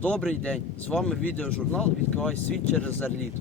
Добрий день! З вами відеожурнал Відкривай світ через зарліт.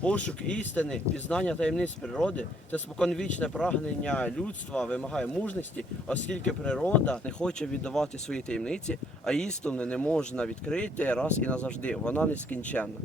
Пошук істини, пізнання таємниць природи це споконвічне прагнення людства вимагає мужності, оскільки природа не хоче віддавати свої таємниці, а істину не можна відкрити раз і назавжди. Вона нескінченна.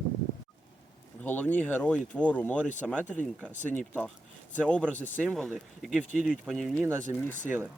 Головні герої твору Моріса Метерлінка Синій птах це образи символи, які втілюють панівні наземні сили.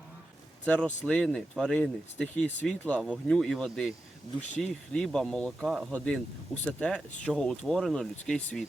Це рослини, тварини, стихії світла, вогню і води, душі, хліба, молока, годин усе те, з чого утворено людський світ.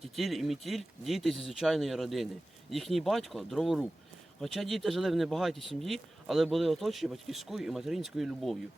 Тітіль і Мітіль діти зі звичайної родини. Їхній батько дроворуб. Хоча діти жили в небагатій сім'ї, але були оточені батьківською і материнською любов'ю.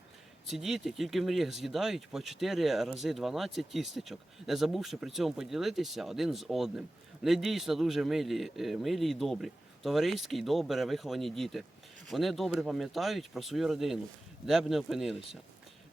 Ці діти тільки в мріях з'їдають по 4 рази 12 тістечок, не забувши при цьому поділитися один з одним. Вони дійсно дуже милі, е, милі і добрі, товариські й добре виховані діти. Вони добре пам'ятають про свою родину, де б не опинилися.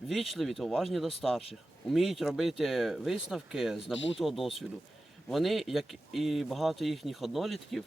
Вічливі та уважні до старших, вміють робити висновки з набутого досвіду. Вони, як і багато їхніх однолітків,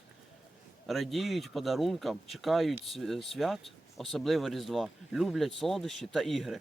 радіють подарункам, чекають свят, особливо Різдва, люблять солодощі та ігри.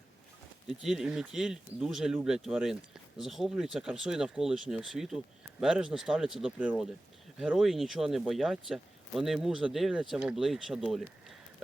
Тітіль і Мітіль дуже люблять тварин, захоплюються красою навколишнього світу, бережно ставляться до природи. Герої нічого не бояться, вони мужно дивляться в обличчя долі,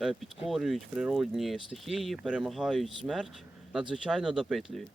е, підкорюють природні стихії, перемагають смерть, надзвичайно допитливі.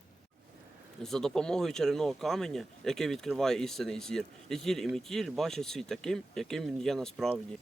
За допомогою чарівного каменя, який відкриває істинний зір, Тітіль і Мітіль бачать світ таким, яким він є насправді,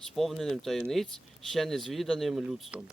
сповненим таємниць, ще не звіданим людством.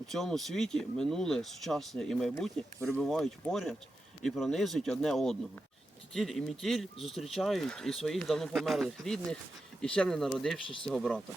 У цьому світі минуле, сучасне і майбутнє перебувають поряд і пронизують одне одного. Тітіль і Мітіль зустрічають і своїх давно померлих рідних, і ще не народившись цього брата.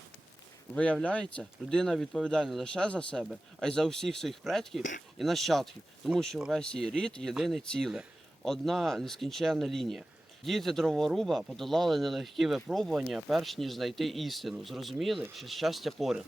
Виявляється, людина відповідає не лише за себе, а й за усіх своїх предків і нащадків, тому що весь її рід єдине ціле, одна нескінченна лінія. Діти дроворуба подолали нелегкі випробування, перш ніж знайти істину, зрозуміли, що щастя поряд.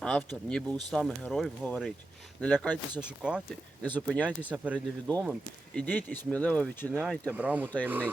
Автор, ніби устами героїв, говорить: не лякайтеся шукати, не зупиняйтеся перед невідомим, ідіть і сміливо відчиняйте браму таємниць.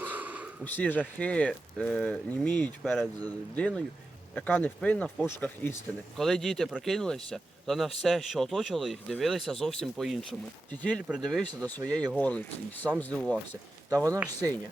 Усі жахи е, німіють перед людиною, яка невпинна в пошуках істини. Коли діти прокинулися, то на все, що оточило їх, дивилися зовсім по-іншому. Тітіль придивився до своєї горлиці і сам здивувався. Та вона ж синя.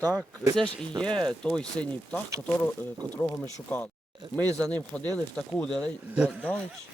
Так, це ж і є той синій птах, котрого, е, котрого ми шукали. Ми за ним ходили в таку далеч.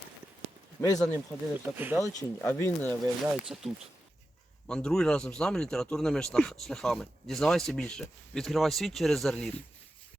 Ми за ним ходили в таку далечінь, а він е, виявляється тут. Мандруй разом з нами літературними шлях- шляхами. Дізнавайся більше. Відкривай світ через зарліт.